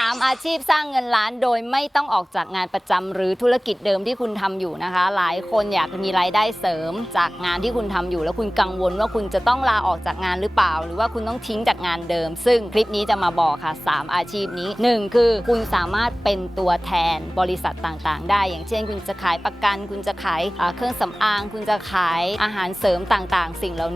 3 อาชีพสร้างเงินล้านโดยไม่ต้องออกจากงานประจำหรือธุรกิจเดิมที่คุณทำอยู่นะคะ หลายคนอยากมีรายได้เสริม จากงานที่คุณทำอยู่ แล้วคุณกังวลว่าคุณจะต้องลาออกจากงานหรือเปล่า หรือว่าคุณต้องทิ้งจากงานเดิม ซึ่งคลิปนี้จะมาบอกค่ะ 3 อาชีพนี้ 1 คือคุณสามารถเป็นตัวแทนบริษัทต่างๆ ได้ อย่างเช่น คุณจะขายประกัน คุณจะขายอ่าเครื่องสำอาง คุณจะขายอาหารเสริมต่างๆ สิ่งเหล่า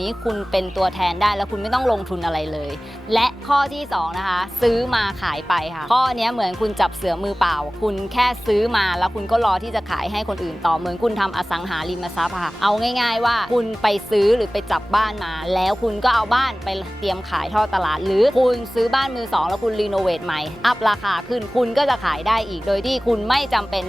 นี้คุณเป็นตัวแทนได้แล้วคุณไม่ต้องลงทุนอะไรเลย และข้อที่2นะคะ ซื้อมาขายไปค่ะข้อนี้เหมือนคุณจับเสือมือเปล่า คุณแค่ซื้อมาแล้วคุณก็รอที่จะขายให้คนอื่นต่อเหมือนคุณทำอสังหาริมทรัพย์ค่ะเอาง่าย ๆ ว่าคุณไปซื้อหรือไปจับบ้านมา แล้วคุณก็เอาบ้านไปเตรียมขายทอดตลาด หรือคุณซื้อบ้านมือสองแล้วคุณรีโนเวทใหม่อัพราคาขึ้นคุณก็จะขายได้อีก โดยที่คุณไม่จำเป็น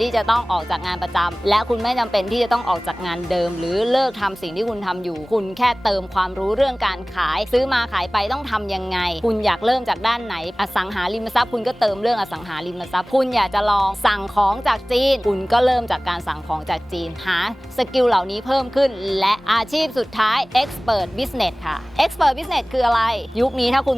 ที่จะต้องออกจากงานประจำและคุณไม่จำเป็นที่จะต้องออกจากงานเดิม หรือเลิกทำสิ่งที่คุณทำอยู่ คุณแค่เติมความรู้เรื่องการขาย ซื้อมาขายไปต้องทำยังไง คุณอยากเริ่มจากด้านไหน อสังหาริมทรัพย์คุณก็เติมเรื่องอสังหาริมทรัพย์คุณอยากจะลองสั่งของจากจีน คุณก็เริ่มจากการสั่งของจากจีนหาสกิลเหล่านี้เพิ่มขึ้น และอาชีพสุดท้าย expert business ค่ะ expert business คืออะไร ยุคนี้ถ้าคุณ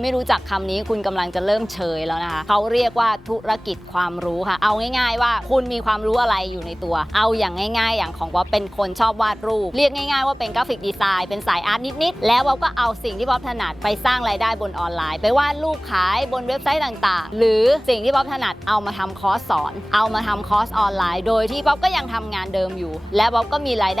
ไม่รู้จักคำนี้ คุณกำลังจะเริ่มเชยแล้วนะคะเขาเรียกว่าธุรกิจความรู้ค่ะ เอาง่าย ๆ ว่าคุณมีความรู้อะไรอยู่ในตัว เอาอย่างง่าย ๆ อย่างของว่าเป็นคนชอบวาดรูป เรียกง่าย ๆ ว่าเป็นกราฟิกดีไซน์เป็นสายอาร์ตนิดๆแล้วเราก็เอาสิ่งที่บ๊อบถนัดไปสร้างรายได้บนออนไลน์ ไปวาดรูปขายบนเว็บไซต์ต่างๆ หรือสิ่งที่ป๊อบถนัดเอามาทำคอร์สสอน เอามาทำคอร์สออนไลน์ โดยที่ป๊อบก็ยังทำงานเดิมอยู่ และป๊อบก็มีรายไ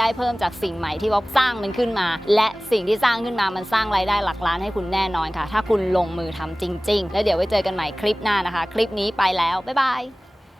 ด้เพิ่มจากสิ่งใหม่ที่ป๊อบสร้างมันขึ้นมา และสิ่งที่สร้างขึ้นมามันสร้างรายได้หลักล้านให้คุณแน่นอนค่ะ ถ้าคุณลงมือทำจริง ๆ แล้วเดี๋ยวไว้เจอกันใหม่คลิปหน้านะคะ คลิปนี้ไปแล้วบ๊ายบาย